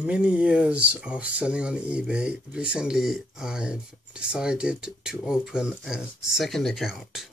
many years of selling on eBay, recently I've decided to open a second account.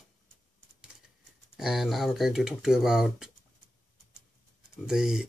And I'm going to talk to you about the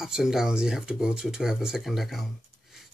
ups and downs you have to go through to have a second account.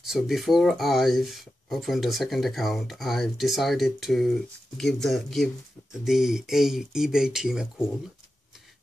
So before I've opened a second account, I've decided to give the give the eBay team a call.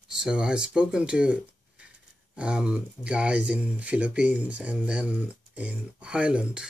So I've spoken to um, guys in Philippines and then in Ireland.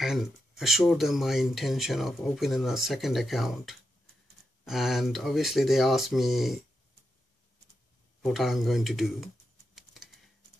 And assured them my intention of opening a second account. And obviously they asked me what I'm going to do.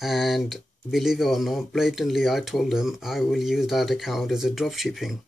And believe it or not blatantly I told them I will use that account as a drop shipping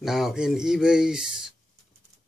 now in eBay's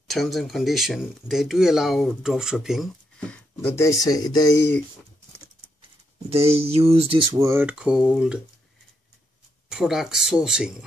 terms and condition they do allow drop shipping but they say they they use this word called product sourcing.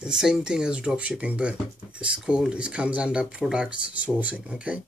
The same thing as drop shipping but it's called it comes under product sourcing okay?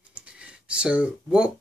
So what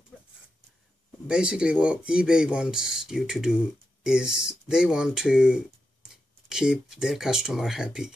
basically what ebay wants you to do is they want to keep their customer happy.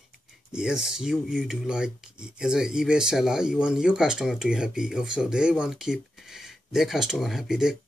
Yes you you do like as an ebay seller you want your customer to be happy. Also they want keep their customer happy, their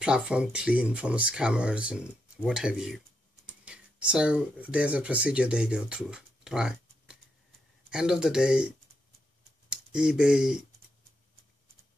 platform clean from scammers and what have you. So there's a procedure they go through, right? End of the day, eBay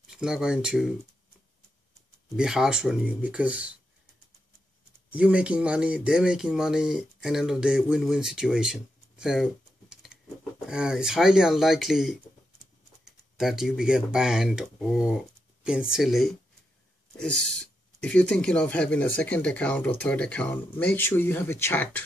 is not going to be harsh on you because you making money, they're making money, and end of the day, win-win situation. So uh, it's highly unlikely that you get banned or being silly is if you're thinking of having a second account or third account, make sure you have a chat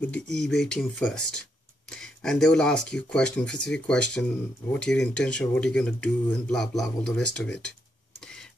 with the eBay team first. And they will ask you question, specific question, what your intention, what you're you going to do, and blah, blah, all the rest of it.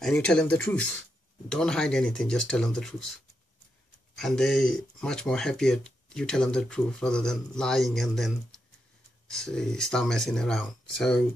And you tell them the truth. Don't hide anything, just tell them the truth. And they much more happier you tell them the truth rather than lying and then start messing around. So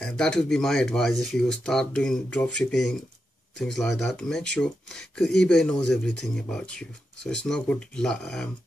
and that would be my advice. If you start doing drop shipping things like that make sure because ebay knows everything about you. So it's not good um,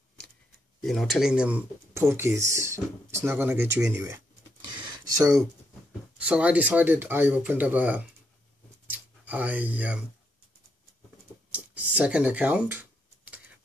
you know telling them porkies. It's not going to get you anywhere. So so i decided i opened up a i um, second account.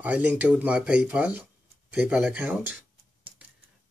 I linked it with my paypal paypal account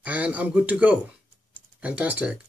and i'm good to go. Fantastic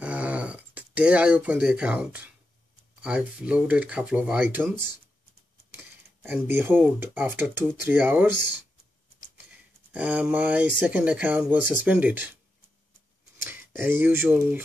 uh, the day I opened the account, I've loaded a couple of items and behold, after two, three hours, uh, my second account was suspended. A usual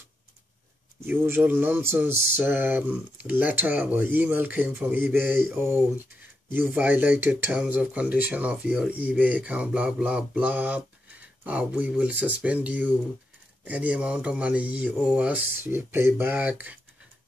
usual nonsense um, letter or email came from eBay, oh, you violated terms of condition of your eBay account, blah, blah, blah. Uh, we will suspend you any amount of money you owe us, we pay back.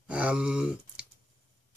Um,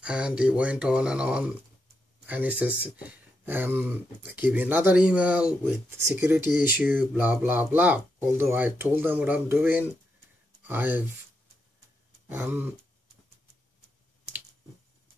and he went on and on. And he says, um, give you another email with security issue, blah, blah, blah. Although I told them what I'm doing, I've um,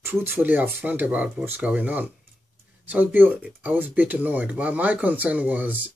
truthfully upfront about what's going on. So I was a bit annoyed. But my concern was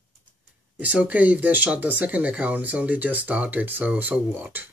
it's okay if they shut the second account, it's only just started, so so what?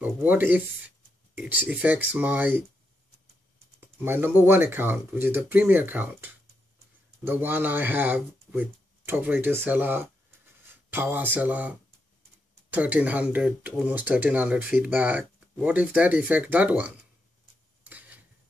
But what if it affects my my number one account, which is the premier account, the one I have with top rated seller, power seller, 1300, almost 1300 feedback. What if that affect that one?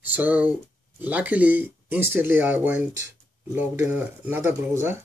So luckily, instantly I went logged in another browser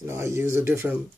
you know I use a different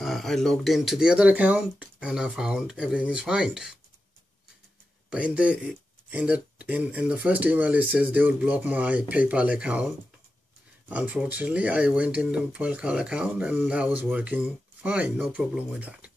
uh, I logged into the other account and I found everything is fine. But in the in the in, in the first email it says they will block my PayPal account. Unfortunately I went into PayPal account and that was working fine. No problem with that.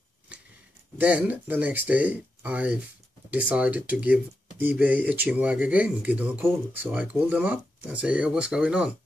Then the next day I've decided to give eBay a chinwag again. Give them a call. So I called them up and say hey, what's going on?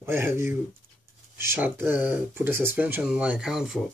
Why have you shut uh, put a suspension on my account for.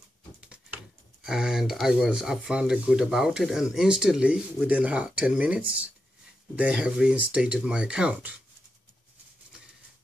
And I was upfront and good about it and instantly within 10 minutes they have reinstated my account.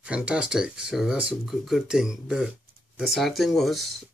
Fantastic. So that's a good, good thing. But the sad thing was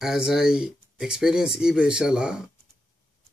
as I experienced eBay seller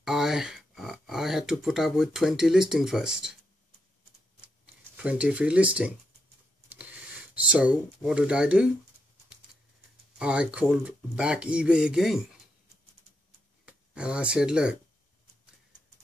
I I had to put up with 20 listing first. 20 free listing so what did I do? I called back eBay again. And I said look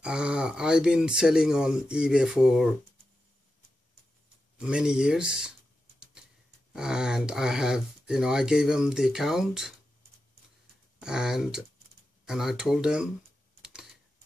uh, I've been selling on eBay for many years and I have you know I gave them the account and and I told them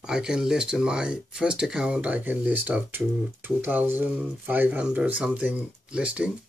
I can list in my first account I can list up to 2,500 something listing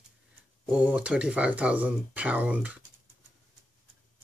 or 35,000 pound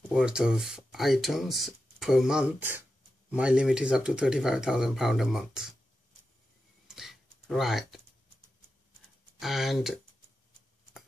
worth of items per month. My limit is up to 35,000 pound a month. Right. And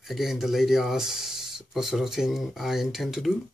again the lady asked what sort of thing I intend to do?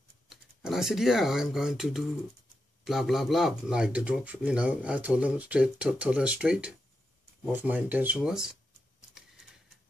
And I said yeah I'm going to do blah blah blah like the drop you know I told them straight told her straight what my intention was.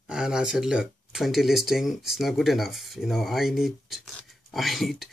And I said look 20 listing is not good enough you know I need I need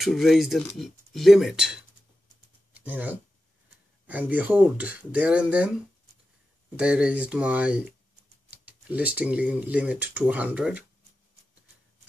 to raise the limit you know. And behold there and then they raised my listing limit to 200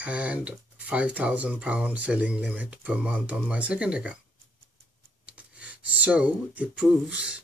and 5000 pound selling limit per month on my second account. So it proves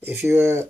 if you uh,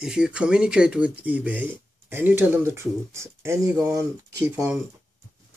if you communicate with ebay and you tell them the truth and you go on keep on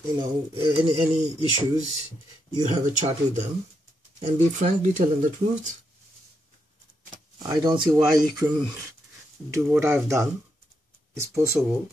you know any any issues you have a chat with them and be frankly tell them the truth. I don't see why you couldn't do what i've done. It's possible.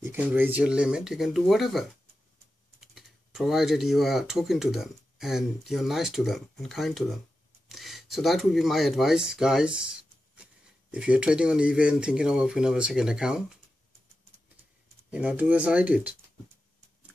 You can raise your limit you can do whatever provided you are talking to them and you're nice to them and kind to them. So that would be my advice guys. If you're trading on ebay and thinking of opening up a second account you know do as i did.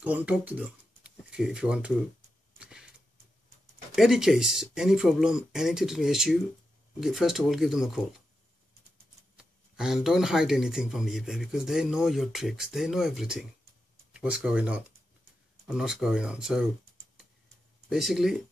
Go and talk to them. If you, if you want to. Any case any problem any issue first of all give them a call. And don't hide anything from eBay because they know your tricks. They know everything. What's going on? Or not going on. So basically,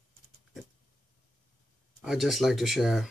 I just like to share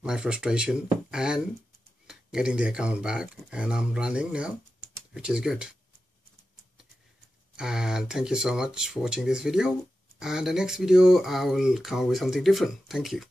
my frustration and getting the account back. And I'm running now which is good. And thank you so much for watching this video. And the next video I will come up with something different. Thank you